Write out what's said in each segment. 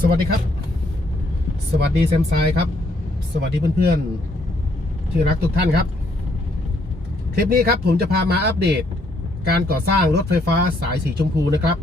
สวัสดีครับ สวัสดีแซมไซครับ สวัสดีเพื่อนๆ ที่รักทุกท่านครับ คลิปนี้ครับผมจะพามาอัปเดตการก่อสร้างรถไฟฟ้าสายสีชมพูนะครับ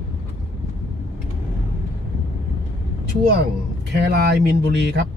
ช่วงแครายมินบุรีครับ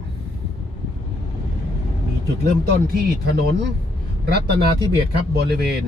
มีจุดเริ่มต้นที่ถนนรัตนาธิเบศครับบริเวณ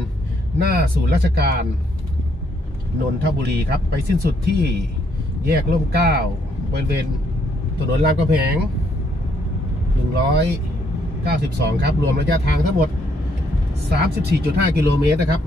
หน้าศูนย์ราชการ นนทบุรีครับ ไปสิ้นสุดที่แยกร่มเก้า บริเวณถนนรามกำแหง192 ครับ รวมระยะทางทั้งหมด 34.5 กิโลเมตรนะครับ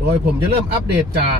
โดยผมจะเริ่มอัปเดตจาก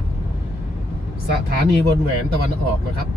สถานีบนแหวนตะวันออกนะครับ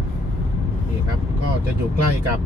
นี่ครับ ก็จะอยู่ใกล้กับ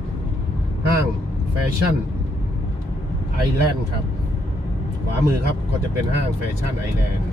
ห้างแฟชั่นไอแลนด์ครับ ขวามือครับก็จะเป็นห้างแฟชั่นไอแลนด์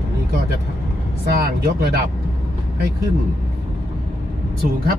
ตรงนี้ ก็จะสร้างยกระดับให้ขึ้น สูงครับ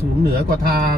สูงเหนือกว่าทาง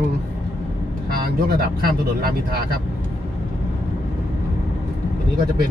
ทางยกระดับข้ามถนนรามอินทราครับอันนี้ก็จะเป็น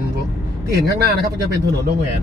ที่เห็นข้างหน้านะครับ ก็จะเป็นถนนวงแหวน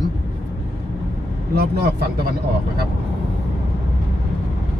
รอบนอกฝั่งตะวันออกนะครับ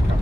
ครับ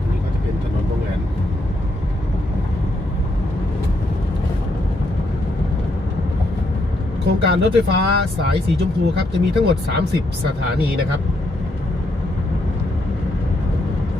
อันนี้ก็จะเป็นถนนวงแหวน โครงการรถไฟฟ้าสายสีชมพูครับ จะมีทั้งหมด 30 สถานีนะครับ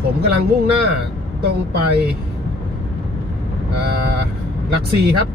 ผมกำลังมุ่งหน้าตรงไปหลักสี่ครับ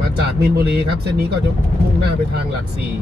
มาจากมินบุรีครับ เส้นนี้ก็จะมุ่งหน้าไปทางหลักสี่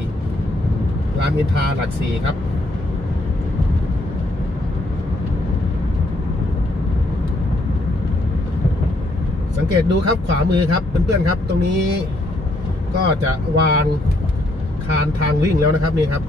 รามอินทราหลักสี่ครับสังเกตดูครับขวามือครับเพื่อนๆครับ ตรงนี้ ก็จะวางคานทางวิ่งแล้วนะครับนี่ครับ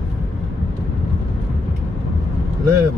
เริ่ม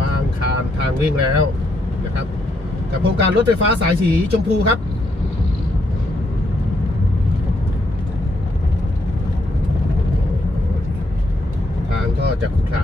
วางคานทางวิ่งแล้วนะครับ กับโครงการรถไฟฟ้าสายสีชมพูครับทางก็จะขรุขระ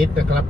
นิดๆนะครับ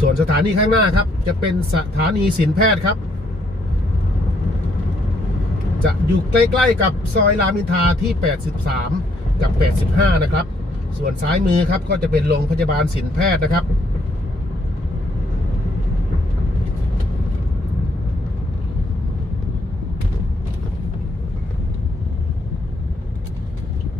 ส่วนสถานีข้างหน้าครับ จะเป็นสถานีสินแพทย์ครับ จะอยู่ใกล้ๆกับซอยรามอินทราที่ 83 กับ 85 นะครับ ส่วนซ้ายมือครับก็จะเป็นโรงพยาบาลศิลแพทย์นะครับ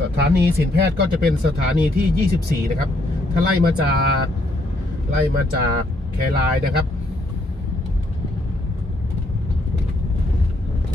สถานีศิลแพทย์ก็จะเป็นสถานีที่ 24 นะครับ ถ้าไล่มาจากไล่มาจากแครายนะครับ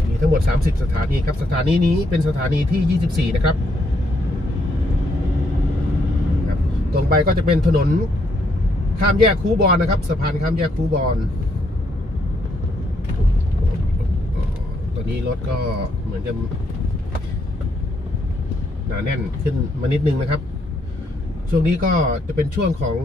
มี ทั้งหมด 30 สถานีครับ สถานีนี้เป็นสถานีที่ 24 นะครับครับ ตรงไปก็จะเป็นถนนข้ามแยกคูบอลนะครับ สะพานข้ามแยกคูบอลอ๋อตอนนี้รถก็เหมือนจะหนาแน่นขึ้นมานิดนึงนะครับ ช่วงนี้ก็จะเป็นช่วงของ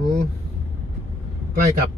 ใกล้กับ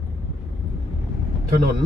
ถนน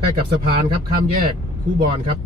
ใกล้กับสะพานครับข้ามแยก คูบอลครับ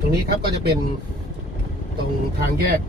ตรงนี้ครับก็จะเป็นตรงทางแยก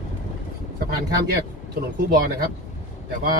สะพานข้ามแยกถนนคู่บอลนะครับ แต่ว่า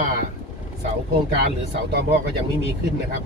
เสาโครงการหรือเสาตอมอก็ยังไม่มีขึ้นนะครับ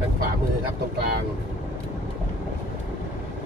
ด้านขวามือครับตรงกลาง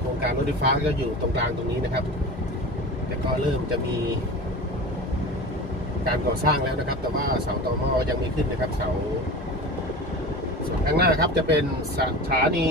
โครงการรถไฟฟ้าก็อยู่ตรงกลางตรงนี้นะครับ แต่ก็เริ่มจะมี การก่อสร้างแล้วนะครับ แต่ว่าเสาต่อมอยังไม่ขึ้นนะครับ เสาส่วนข้างหน้าครับจะเป็นสถานี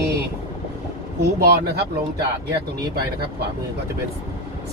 คูบอลนะครับ ลงจากแยกตรงนี้ไปนะครับ ขวามือก็จะเป็น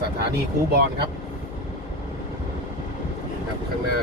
สถานีคูบอลครับนี่ครับข้างหน้า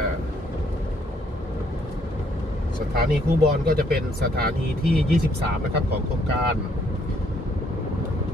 สถานีคูบอลก็จะเป็นสถานีที่ 23 นะครับของโครงการ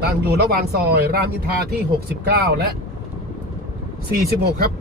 ตั้งอยู่ระหว่างซอย รามอินทราที่ 69 และ 46 ครับ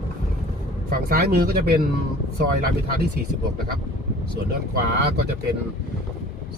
ฝั่งซ้ายมือก็จะเป็นซอยรามอินทราที่ 46 นะครับ ส่วนด้านขวาก็จะเป็น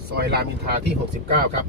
ซอยรามอินทราที่ 69 ครับ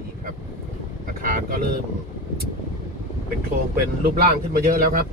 นี่ครับ อาคารก็เริ่ม เป็นโครงเป็นรูปร่างขึ้นมาเยอะแล้วครับ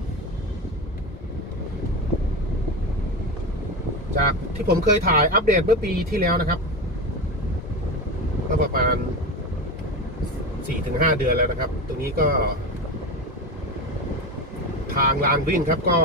จากที่ผมเคยถ่ายอัปเดตเมื่อปีที่แล้วนะครับ ก็ประมาณ สี่ถึงห้าเดือนแล้วนะครับ ตรงนี้ก็ ทางรางวิ่งครับก็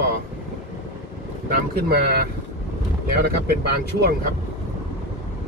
นำขึ้นมาแล้วนะครับ เป็นบางช่วงครับ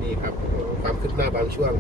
นี่ครับความคืบหน้าบางช่วง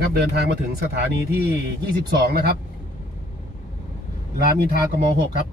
นี้ครับเดินทางมาถึงสถานีที่ 22 นะครับ รามอินทากม 6 ครับ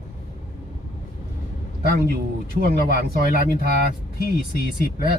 ตั้งอยู่ช่วงระหว่างซอยรามอินทาที่ 40 และ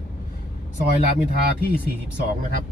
ซอยรามอินทาที่ 42 นะครับ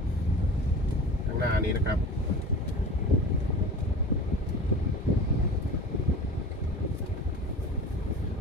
ข้างหน้านี้นะครับ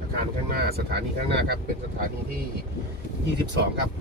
อาคารข้างหน้าสถานีข้างหน้าครับ เป็นสถานีที่ 22 ครับ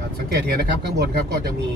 ครับ สังเกตเห็นนะครับ ข้างบนครับก็จะมี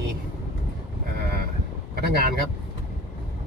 พนักงานครับ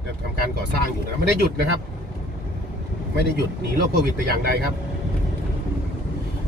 จะทำการก่อสร้างอยู่นะไม่ได้หยุดนะครับ ไม่ได้หยุดหนีโรคโควิดแต่อย่างใดครับ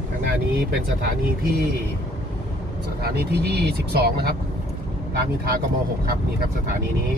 ข้างหน้านี้เป็นสถานีที่สถานีที่ 22 นะครับรามอินทรากม 6 ครับนี่ครับสถานีนี้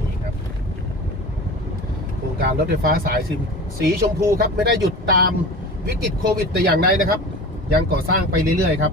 นี่ครับโครงการรถไฟฟ้าสายสีชมพูครับ ไม่ได้หยุดตามวิกฤตโควิดแต่อย่างใดนะครับ ยังก่อสร้างไปเรื่อยๆครับ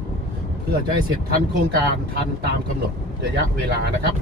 เพื่อจะให้เสร็จทันโครงการทันตามกำหนดระยะเวลานะครับ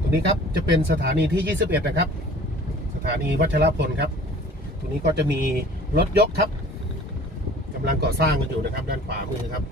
ตรงนี้ครับจะเป็นสถานีที่ 21 นะครับ สถานีวัชรพลครับตรงนี้ก็จะมีรถยกครับกำลังก่อสร้างกันอยู่นะครับ ด้านขวามือครับ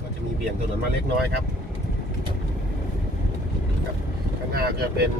ก็จะมีเบี่ยงถนนมาเล็กน้อยครับครับข้างหน้าจะเป็น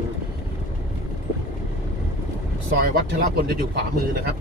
ซอยวัชรพลจะอยู่ขวามือนะครับ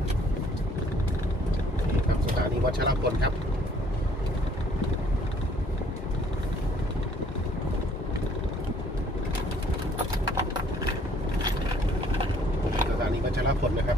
นี่ครับสถานีวัชรพลครับสถานีวัชรพลนะครับ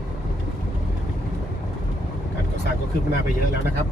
การก่อสร้างก็คืบหน้าไปเยอะแล้วนะครับ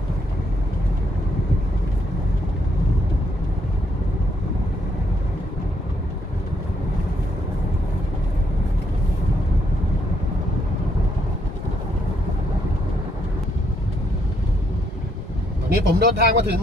นนี้ผมเดินทางมาถึง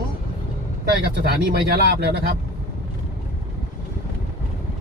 ใกล้กับสถานีมายาลาบแล้วนะครับ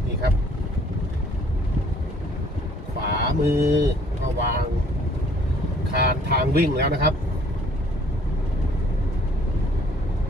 นี่ครับ ขวามือมาวางคานทางวิ่งแล้วนะครับ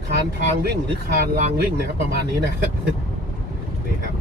คานทางวิ่งหรือคานรางวิ่งนะครับ ประมาณนี้นะนี่ครับ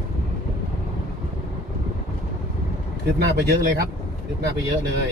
คืบหน้าไปเยอะเลยครับคืบหน้าไปเยอะเลย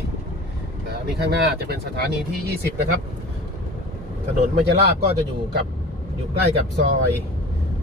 แต่อันนี้ข้างหน้าจะเป็นสถานีที่ 20 นะครับ ถนนมัจจราบก็จะอยู่กับอยู่ใกล้กับซอย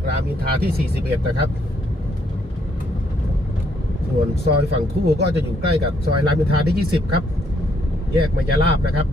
รามอินทราที่ 41 นะครับ ส่วนซอยฝั่งคู่ก็จะอยู่ใกล้กับซอยรามอินทราที่ 20 ครับ แยกมัจจราบนะครับ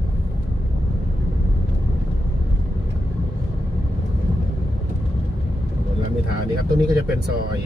ถนนรามอินทรานี่ครับตรงนี้ก็จะเป็นซอย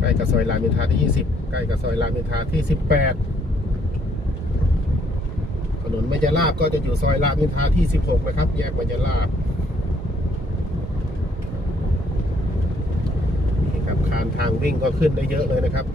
ใกล้กับซอยรามอินทราที่ 20 ใกล้กับซอยรามอินทราที่ 18 นนมัจจราบก็จะอยู่ซอยรามอินทราที่ 16 นะครับ แยกมัจจราบนี่ครับคานทางวิ่งก็ขึ้นได้เยอะเลยนะครับ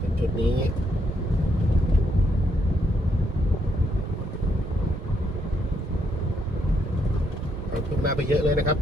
ถึงจุดนี้ขึ้นหน้าไปเยอะเลยนะครับ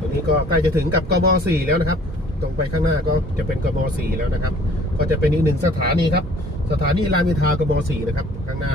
ตรงนี้ก็ใกล้จะถึงกับกม4แล้วนะครับ ตรงไปข้างหน้าก็จะเป็นกม4แล้วนะครับ ก็จะเป็นอีกหนึ่งสถานีครับ สถานีรามอินทรากม4นะครับ ข้างหน้า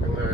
ข้างหน้า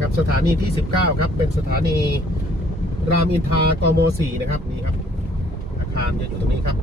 ครับสถานีที่ 19 ครับ เป็นสถานีรามอินทรากม4นะครับนี่ครับอาคารจะอยู่ตรงนี้ครับ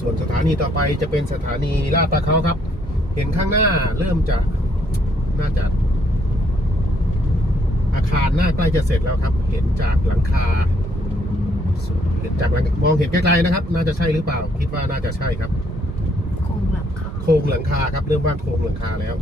ส่วนสถานีต่อไปจะเป็นสถานีลาดปลาเขาครับ เห็นข้างหน้าเริ่มจะน่าจะ อาคารหน้าใกล้จะเสร็จแล้วครับ เห็นจากหลังคาเห็นจากหลังมองเห็นไกลๆนะครับ น่าจะใช่หรือเปล่า คิดว่าน่าจะใช่ครับ โครงหลังคาโครงหลังคาครับ เริ่มวาดโครงหลังคาแล้ว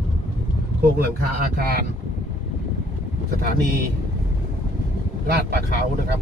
โครงหลังคาอาคาร สถานีลาดปลาเขานะครับ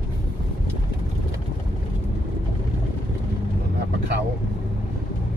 ลาดปลาเขา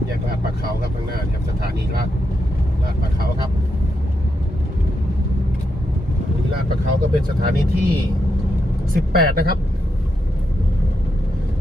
แยกลาดปลาเขาครับข้างหน้าครับสถานีลาดลาดปลาเขาครับนนี้ลาดปลาเขาก็เป็นสถานีที่ 18 นะครับ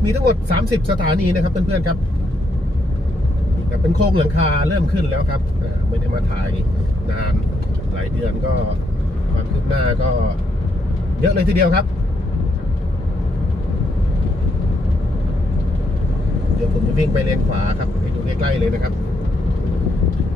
มีทั้งหมด 30 สถานีนะครับเพื่อนๆครับนี่เป็นโครงหลังคาเริ่มขึ้นแล้วครับไม่ได้มาถ่ายนานหลายเดือนก็ความคืบหน้าก็เยอะเลยทีเดียวครับ ดี๋ยวผมจะวิ่งไปเลนขวาครับไปดูใกล้ๆเลยนะครับ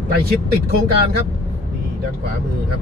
ใกล้ชิดติดโครงการครับนี่ด้านขวามือครับ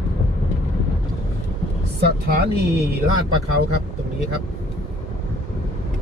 สถานีลาดประเขาครับ ตรงนี้ครับ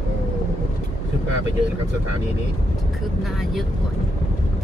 โอ้ขึ้นหน้าไปเยอะนะครับ สถานีนี้คืบหน้าเยอะกว่า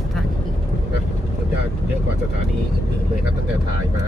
สถานีอื่นนะขึ้นหน้าเยอะกว่าสถานีอื่นๆเลยครับ ตั้งแต่ถ่ายมา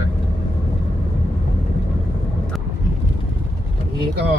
ตอนนี้ก็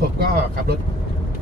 ผมก็ขับรถ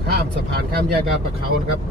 ข้ามสะพานข้ามแยกลาดประเขานะครับ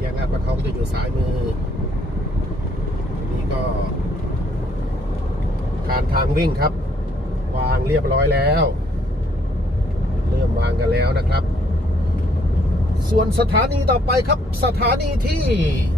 แยกลาดประเขาก็จะอยู่ซ้ายมือนี่ก็ การทางวิ่งครับ วางเรียบร้อยแล้ว เริ่มวางกันแล้วนะครับ ส่วนสถานีต่อไปครับ สถานีที่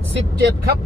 17 ครับ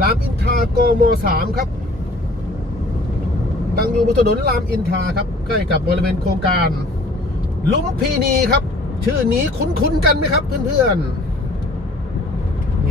รามอินทากม3ครับตั้งอยู่บนถนนรามอินทาครับ ใกล้กับบริเวณโครงการ ลุมพินีครับ ชื่อนี้คุ้นๆกันไหมครับเพื่อนๆ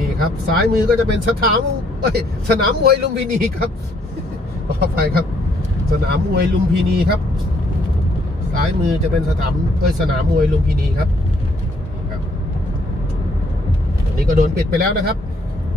นี่ครับซ้ายมือก็จะเป็นสถามเอ้ยสนามมวยลุมพินีครับขออภัยครับ สนามมวยลุมพินีครับซ้ายมือจะเป็นสนามเอ้ยสนามมวยลุมพินีครับนี่ครับตรงนี้ก็โดนปิดไปแล้วนะครับ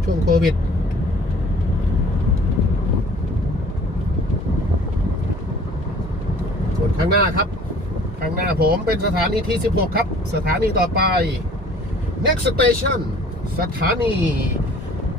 ช่วงโควิดส่วนข้างหน้าครับ ข้างหน้าผมเป็นสถานีที่ 16 ครับ สถานีต่อไป next station สถานี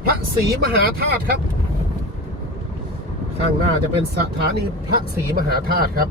พระศรีมหาธาตุครับ ข้างหน้าจะเป็นสถานีพระศรีมหาธาตุครับ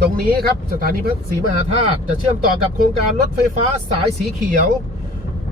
ตรงนี้ครับสถานีพระศรีมหาธาตุจะเชื่อมต่อกับโครงการรถไฟฟ้าสายสีเขียว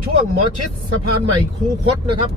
ช่วงหมอชิดสะพานใหม่คูคตนะครับ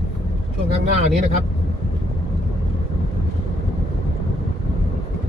ช่วงข้างหน้านี้นะครับ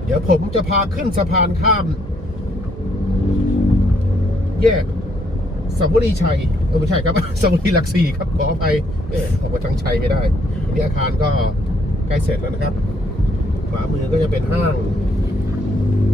เดี๋ยวผมจะพาขึ้นสะพานข้าม แยก สาวรีชัยเออไม่ใช่ครับสาวรีหลักสี่ครับขออภัยเอ๊ะออกมาทางชัยไม่ได้อันนี้อาคารก็ใกล้เสร็จแล้วนะครับ ขวามือก็จะเป็นห้าง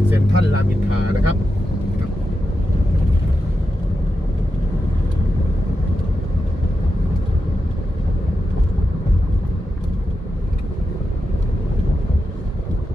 เซ็นทรัลรามอินทรานะครับครับ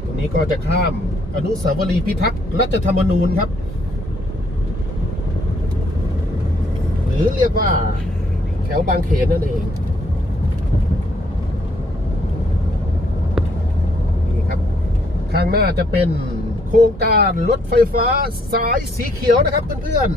ตรงนี้ก็จะข้ามอนุสาวรีย์พิทักษ์รัฐธรรมนูญครับ รือเรียกว่าแถวบางเขนนั่นเองนี่ครับ ข้างหน้าจะเป็นโครงการรถไฟฟ้าสายสีเขียวนะครับเพื่อน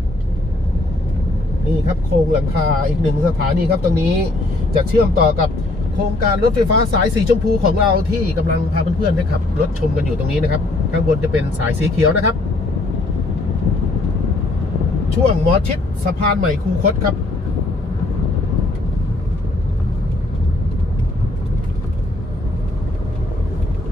ๆนี่ครับโครงหลังคาอีกหนึ่งสถานีครับตรงนี้จะเชื่อมต่อกับโครงการรถไฟฟ้าสายสีชมพูของเราที่กำลังพาเพื่อนๆได้ขับรถชมกันอยู่ตรงนี้นะครับ ข้างบนจะเป็นสายสีเขียวนะครับ ช่วงหมอชิด สะพานใหม่คูคตครับ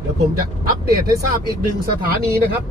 เดี๋ยวผมจะอัปเดตให้ทราบอีกหนึ่งสถานีนะครับ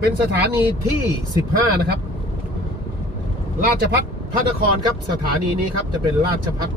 เป็นสถานีที่ 15 นะครับ ราชพัฒพระนครครับ สถานีนี้ครับจะเป็นราชพัฒ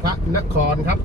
พระนครครับ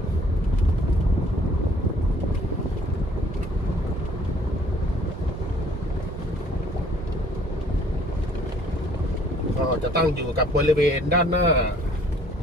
ก็จะตั้งอยู่กับบริเวณด้านหน้า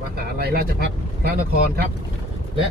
มหาลัยราชพัฒพระนครครับ และ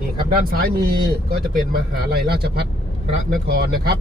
นี่ครับด้านซ้ายมือก็จะเป็นมหาลัยราชพัฒพระนครนะครับ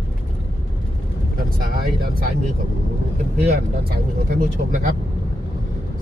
ด้านซ้ายด้านซ้ายมือของเพื่อนๆด้านซ้ายมือของท่านผู้ชมนะครับ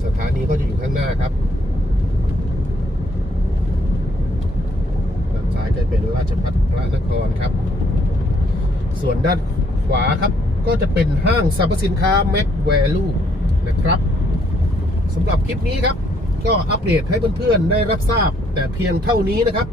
สถานีก็จะอยู่ข้างหน้าครับด้านซ้ายจะเป็นราชพัฒพระนครครับ ส่วนด้านขวาครับก็จะเป็นห้างสรรพสินค้าแม็กแวลู นะครับสำหรับคลิปนี้ครับ ก็อัปเดตให้เพื่อนๆได้รับทราบ แต่เพียงเท่านี้นะครับ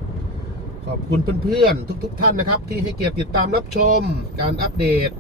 ขอบคุณเพื่อนๆทุกๆท่านนะครับ ที่ให้เกียรติติดตามรับชม การอัปเดต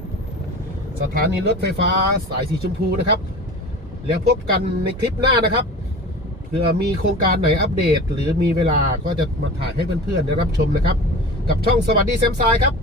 สถานีรถไฟฟ้าสายสีชมพูนะครับ แล้วพบกันในคลิปหน้านะครับเผื่อมีโครงการไหนอัปเดต หรือมีเวลาก็จะมาถ่ายให้เพื่อนๆได้รับชมนะครับ กับช่องสวัสดีแซมซายครับ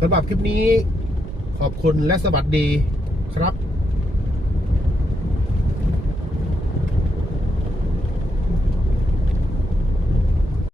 สำหรับคลิปนี้ขอบคุณและสวัสดีครับ